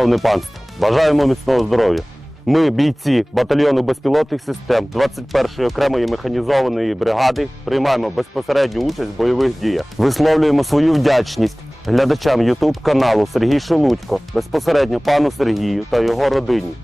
Шановне панство, бажаємо міцного здоров'я. Ми, бійці батальйону безпілотних систем 21-ї окремої механізованої бригади, приймаємо безпосередню участь в бойових діях. Висловлюємо свою вдячність глядачам YouTube каналу Сергій Шелудько, безпосередньо пану Сергію та його родині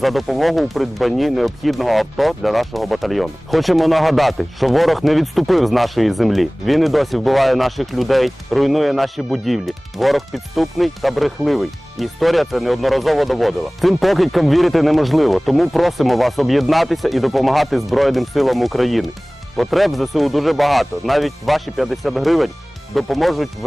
за допомогу у придбанні необхідного авто для нашого батальйону. Хочемо нагадати, що ворог не відступив з нашої землі. Він і досі вбиває наших людей, руйнує наші будівлі. Ворог підступний та брехливий. Історія це неодноразово доводила. Цим покидькам вірити неможливо, тому просимо вас об'єднатися і допомагати Збройним силам України. Потреб ЗСУ дуже багато. Навіть ваші 50 гривень допоможуть в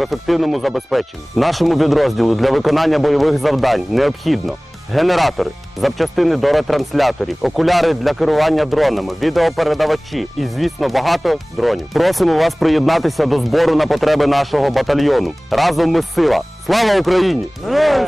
ефективному забезпеченні. Нашому підрозділу для виконання бойових завдань необхідно генератори, запчастини до ретрансляторів, окуляри для керування дронами, відеопередавачі і, звісно, багато дронів. Просимо вас приєднатися до збору на потреби нашого батальйону. Разом ми сила. Слава Україні!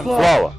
Слава!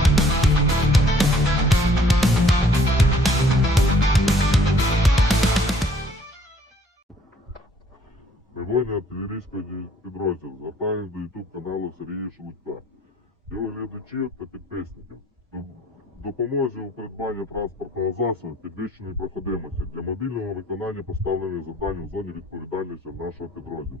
Засобу підвищеної проходимості для мобільного виконання поставлених завдань у зоні відповідальності нашого підрозділу.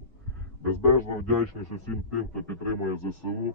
Безмежно вдячність усім тим, хто підтримує ЗСУ.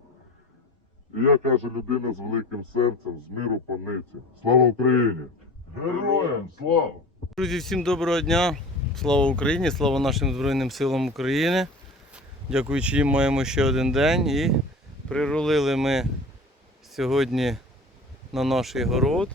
І я каже людина з великим серцем, з миру паниці. Слава Україні! Героям слава! Друзі, всім доброго дня. Слава Україні, слава нашим Збройним силам України. Дякуючи їм маємо ще один день і прирулили ми сьогодні на наш город.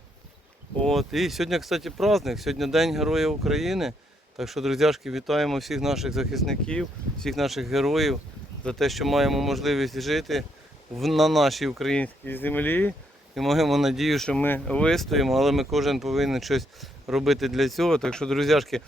От. І сьогодні, кстати, праздник, сьогодні День Героя України. Так що, друзяшки, вітаємо всіх наших захисників, всіх наших героїв за те, що маємо можливість жити на нашій українській землі. І маємо надію, що ми вистоїмо, але ми кожен повинен щось робити для цього. Так що, друзяшки,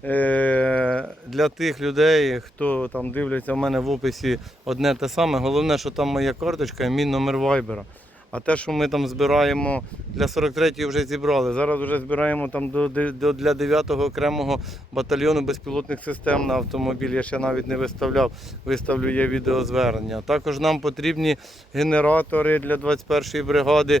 е, для тих людей, хто там дивляться в мене в описі одне те саме, головне, що там моя карточка і мій номер вайбера. А те, що ми там збираємо для 43-ї вже зібрали. Зараз вже збираємо там до, до для 9-го окремого батальйону безпілотних систем на автомобіль. Я ще навіть не виставляв, виставлю є відеозвернення. Також нам потрібні генератори для 21-ї бригади.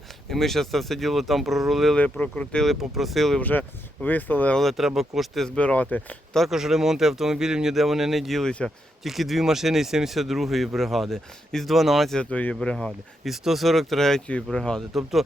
І ми зараз це все діло там прорулили, прокрутили, попросили, вже вислали, але треба кошти збирати. Також ремонти автомобілів ніде вони не ділися. Тільки дві машини з 72-ї бригади, із 12-ї бригади, із 143-ї бригади. Тобто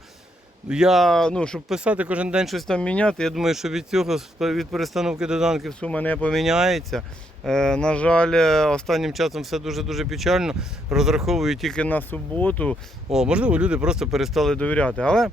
я, ну, щоб писати кожен день щось там міняти, я думаю, що від цього від перестановки доданків сума не поміняється. Е, на жаль, е, останнім часом все дуже-дуже печально. Розраховую тільки на суботу. О, можливо, люди просто перестали довіряти. Але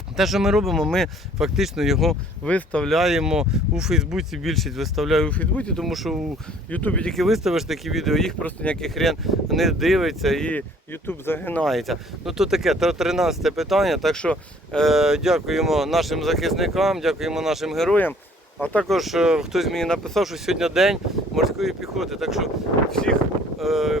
те, що ми робимо, ми фактично його виставляємо у Фейсбуці. Більшість виставляю у Фейсбуці, тому що у Ютубі тільки виставиш такі відео, їх просто ніякий хрен не дивиться і Ютуб загинається. Ну то таке, 13 питання. Так що е, дякуємо нашим захисникам, дякуємо нашим героям. А також е, хтось мені написав, що сьогодні день морської піхоти. Так що всіх е,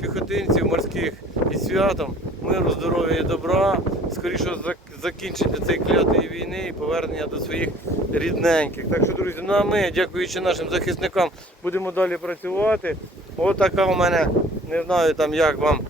піхотинців морських із святом, миру, здоров'я і добра, скоріше закінчення цієї клятої війни і повернення до своїх рідненьких. Так що, друзі, ну а ми, дякуючи нашим захисникам, будемо далі працювати. Отака у мене, не знаю там як вам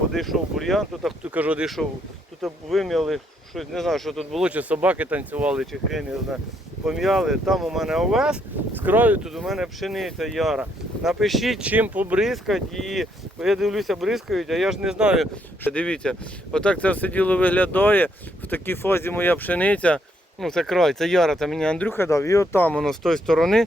одійшов бур'ян, тут хто каже, одійшов, тут вим'яли щось, не знаю, що тут було, чи собаки танцювали, чи хрен, я знаю, пом'яли. Там у мене овес, з краю тут у мене пшениця яра. Напишіть, чим побризкать її. Бо я дивлюся, бризкають, а я ж не знаю. Дивіться, отак це все діло виглядає. В такій фазі моя пшениця. Ну, це край, це яра, там мені Андрюха дав. І отам воно з тої сторони,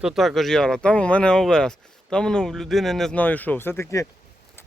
то також яра. Там у мене овес. Там воно в людини не знаю що. Все-таки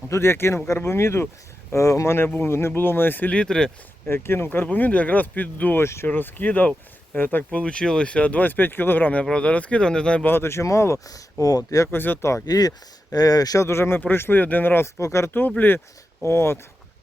тут я кинув карбоміду. е, У мене не було в селітри, я кинув карбоміду якраз під дощ, розкидав. Е, Так вийшло. 25 кг я правда розкидав, не знаю багато чи мало. От, якось отак. І е, зараз вже ми пройшли один раз по картоплі, от,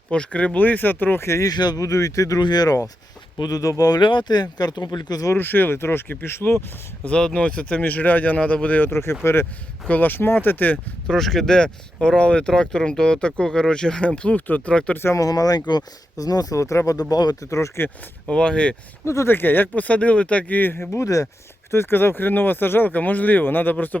пошкреблися трохи і зараз буду йти другий раз. Буду додати, Картопельку зворушили, трошки пішло. Заодно ось це міжрядя треба буде його трохи переколашматити. Трошки де орали трактором, то тако, коротше, плуг, то трактор самого маленького зносило, треба додати трошки ваги. Ну то таке, як посадили, так і буде. Хтось сказав, хренова сажалка, можливо, треба просто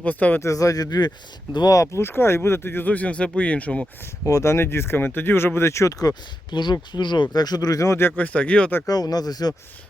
поставити ззаді дві, два плужка і буде тоді зовсім все по-іншому, от, а не дисками. Тоді вже буде чітко плужок в плужок. Так що, друзі, ну от якось так. І отака у нас ось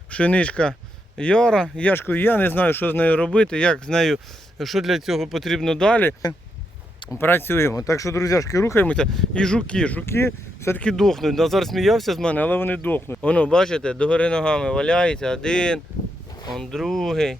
пшеничка яра. Я ж кажу, я не знаю, що з нею робити, як з нею, що для цього потрібно далі. Працюємо. Так що, друзяшки, рухаємося. І жуки. Жуки все-таки дохнуть. Назар сміявся з мене, але вони дохнуть. Воно, бачите, догори ногами валяється один, он другий,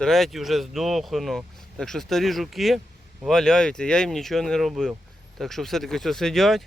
третій вже здохано. Так що старі жуки валяються, я їм нічого не робив. Так що все-таки все сидять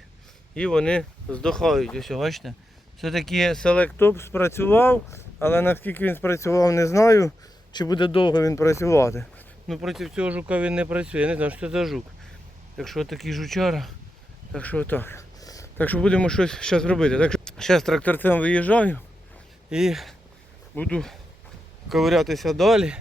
і вони здохають. Ось, бачите. Все-таки селектоп спрацював, але наскільки він спрацював, не знаю, чи буде довго він працювати. Ну проти цього жука він не працює. Я не знаю, що це за жук. Так що такий жучара. Так що так. Так що будемо щось зараз робити. Так що зараз тракторцем виїжджаю і буду ковирятися далі.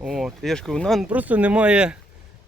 От, я ж кажу, нам просто немає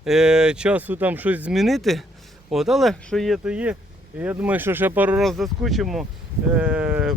е, часу там щось змінити. От, але що є, то є. Я думаю, що ще пару разів заскочимо. Е,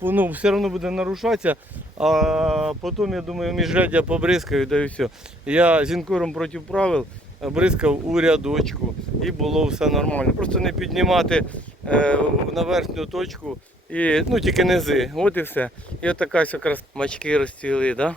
воно все одно буде нарушатися, а потім, я думаю, міжряддя побризкаю, да і все. Я з інкором проти правил бризкав у рядочку і було все нормально. Просто не піднімати е, на верхню точку і ну тільки низи. От і все. І отака ось якраз мачки розцвіли, да?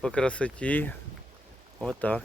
По красоті. Отак.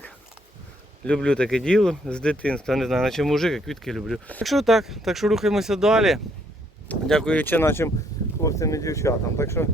Люблю таке діло з дитинства. Не знаю, наче мужик, а квітки люблю. Так що так, так що рухаємося далі. Дякуючи нашим хлопцям і дівчатам. Так що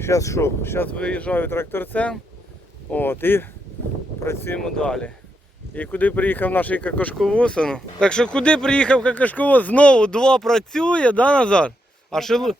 зараз що? Зараз виїжджаю тракторцем. От, і працюємо далі. І куди приїхав наш какашковоз? ну? Так що куди приїхав какашковоз? Знову два працює, да, Назар? А шелу...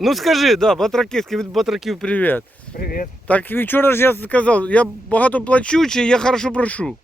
Ну скажи, да, батраківський від батраків привіт. Привіт. Так вчора ж я сказав, я багато плачу чи я хорошо прошу.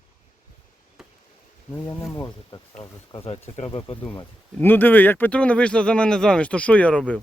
Ну я не можу так сразу сказати, це треба подумати. Ну диви, як Петруна вийшла за мене заміж, то що я робив?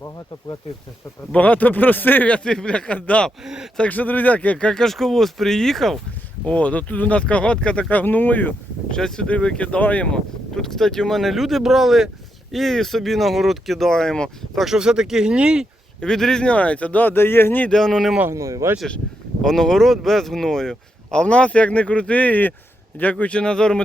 Багато платив, це 100%. Багато просив, я тобі бляха дав. Так що, друзяки, какашковоз приїхав. О, то тут у нас кагатка така гною. Зараз сюди викидаємо. Тут, кстати, у мене люди брали і собі на город кидаємо. Так що все-таки гній відрізняється, да? де є гній, де воно нема гною. Бачиш? Воно без гною. А в нас як не крути, і дякуючи Назару, ми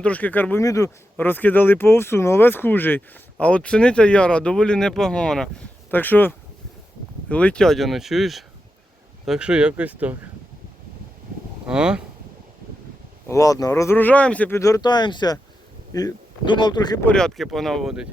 трошки карбоміду розкидали по овсу, але овес хужий. А от пшениця яра доволі непогана. Так що летять воно, чуєш? Так що якось так. А? Ладно, розгружаємося, підгортаємося і думав трохи порядки понаводить.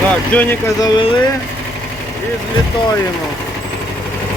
Так, Джоніка завели і злітаємо.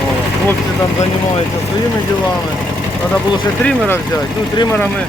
О, хлопці там займаються своїми ділами. Треба було ще тримера взяти. Ну, тримерами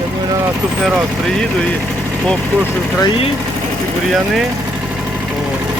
я думаю, на наступний раз приїду і пообкошую краї, ці бур'яни.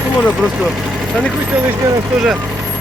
Ну, може просто. Та не хочеться лишній раз теж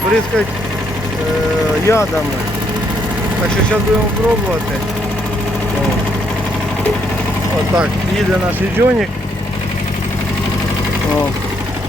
бризкати е, ядами. Так що зараз будемо пробувати. О. Отак, їде наш джонік.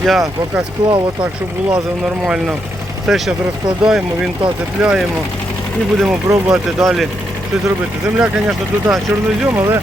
Я поки склав отак, щоб вилазив нормально. Це зараз розкладаємо, вінта цепляємо і будемо пробувати далі щось робити. Земля, звісно, туди чорнозем, але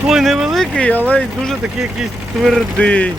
слой невеликий, але й дуже такий якийсь твердий.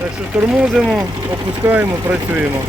Так що тормозимо, опускаємо, працюємо.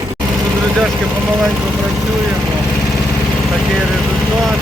Друзяшки помаленьку працюємо. Такий результат.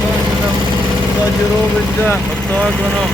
Що там ззаді робиться. Отак воно.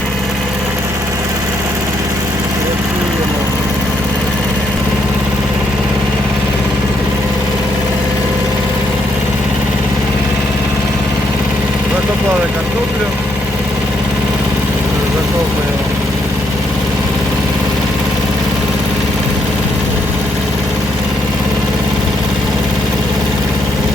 Закопали картоплю.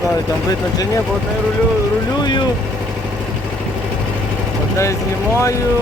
Знаю там видно чи ні, бо одне рулю, рулюю, одне знімаю.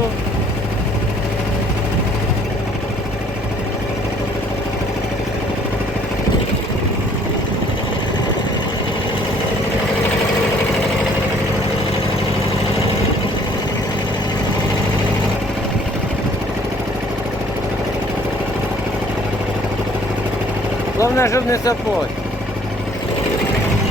Головне, щоб не сапой.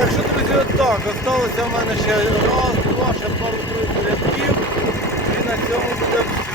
Так що, друзі, отак. Осталося в мене ще раз, два, ще пару тройку рядків. І на цьому буде все.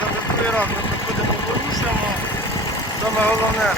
Це вже другий раз ми приходимо порушимо. Саме головне,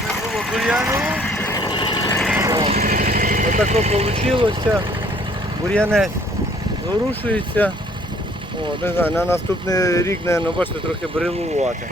щоб не було бур'яну. Отако вийшло. Бур'янець зарушується. О, не знаю, на наступний рік, наверное, бачите, трохи брилувати.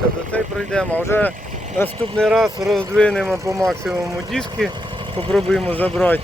Ще до цей пройдемо, а вже наступний раз роздвинемо по максимуму диски, попробуємо забрати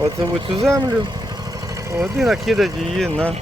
оце в цю землю от, і накидати її на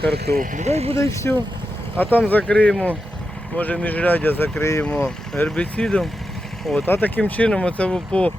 картоплю. Дай буде і все. А там закриємо, може міжрядя закриємо гербіцидом. От, а таким чином оце ви по,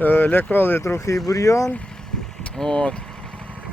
е, трохи і бур'ян. От.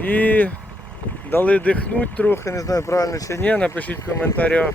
І дали дихнути трохи, не знаю правильно чи ні, напишіть в коментарях.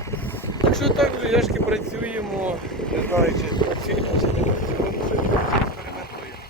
Так що так, друзяшки, працюємо, не знаю, чи працюємо, чи не працюємо, ще експериментуємо.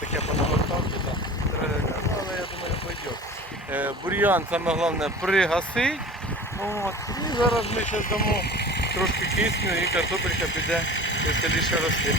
Таке понагортавки там. Але я думаю, пойде. Е, Бур'ян саме головне пригасить. От. І зараз ми ще дамо трошки кисню і картопелька піде веселіше рости.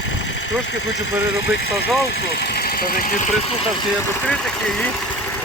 Трошки хочу переробити сажалку, все-таки прислухався я до критики і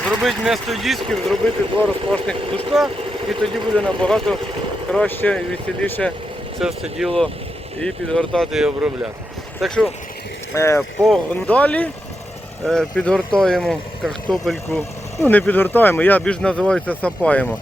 зробити вмісто дисків, зробити два розпашних подушка і тоді буде набагато краще і веселіше це все діло і підгортати і обробляти. Так що е, погнали, е, підгортаємо картопельку. Ну не підгортаємо, я більш називаю це сапаємо.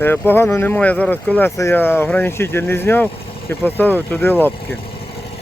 Е, погано немає зараз колеса, я ограничитель не зняв і поставив туди лапки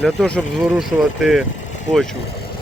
для того, щоб зворушувати почву.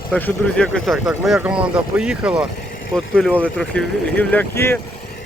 Так що, друзі, якось так. Так, моя команда поїхала, підпилювали трохи гівляки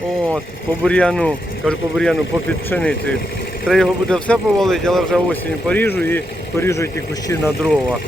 от, по бур'яну, кажу по бур'яну, по під пшеницею. Треба його буде все повалити, але вже осінь поріжу і поріжу ті кущі на дрова.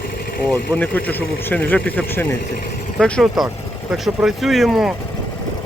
От, бо не хочу, щоб пшени, вже після пшениці. Так що так. Так що працюємо,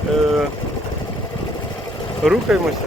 е, рухаємося.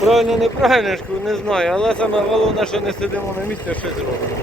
Правильно, неправильно, не знаю, але саме головне, що не сидимо на місці, а щось робимо.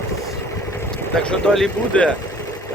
Так що далі буде.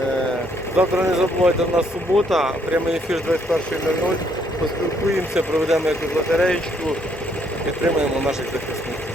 Е, Завтра не забувайте, в нас субота, прямий ефір з 21.00. Поспілкуємося, проведемо якусь лотереєчку, підтримаємо наших захисників.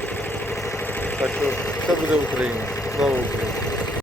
Так що все буде Україна. Слава Україні!